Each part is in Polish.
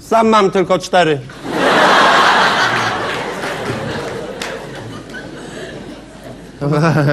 Sam mam tylko cztery.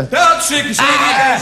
Teatrzyk Zielona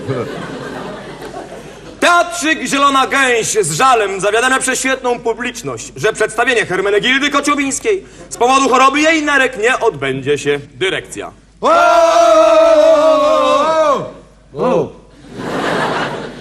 Teatrzyk Zielona Gęś z żalem zawiadamia prześwietną publiczność, że przedstawienie Hermenegildy Kociowińskiej z powodu choroby jej nerek nie odbędzie się. Dyrekcja.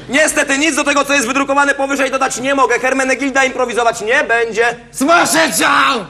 Niestety nic do tego, co jest wydrukowane powyżej dodać nie mogę. Hermenegilda improwizować nie będzie. Zmusić ją!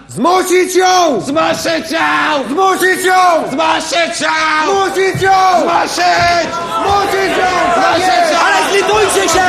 Zmusić ją! Zmusić ją! Zmusić ją! Ją! Zmusić ją! Zmusić! Zmusić ją! Zmusić ją! Ale zlitujcie się!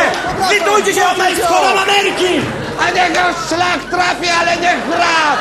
Zlitujcie się, na nerki! A niech szlak trafi, ale niech gra!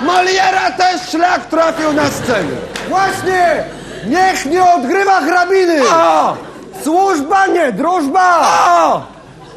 Moliera też szlak trafił na scenę. Właśnie! Niech nie odgrywa hrabiny! O! Służba, nie drużba! O!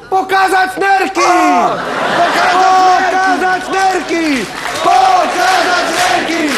Pokazać nerki! Pokazać nerki! Pokazać nerki!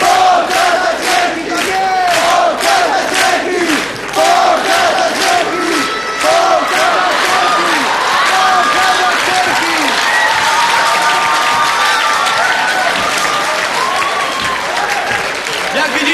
Pokazać nerki! Tak jest! Pokazać nerki! Pokazać nerki! Pokazać nerki! Pokazać nerki!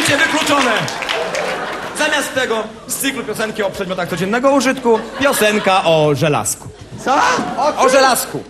Widzicie, wykluczone! Zamiast tego z cyklu piosenki o przedmiotach codziennego użytku, piosenka o żelazku. Co? O, O żelazku!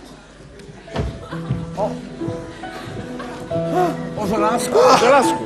O żelazku? żelazku.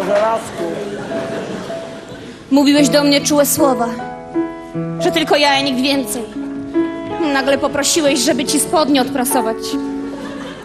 O żelazku. Mówiłeś do mnie czułe słowa, że tylko ja i nikt więcej. Nagle poprosiłeś, żeby ci spodnie odprasować.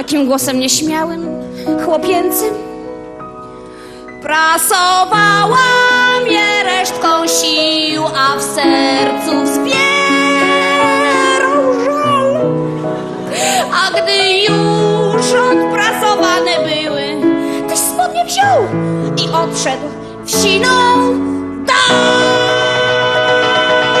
Takim głosem nieśmiałym, chłopięcym. Prasowałam je resztką sił, a w sercu wzbierał żal. A gdy już odprasowane były, ktoś spodnie wziął i odszedł w siną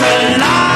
Barcelona